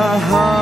heart.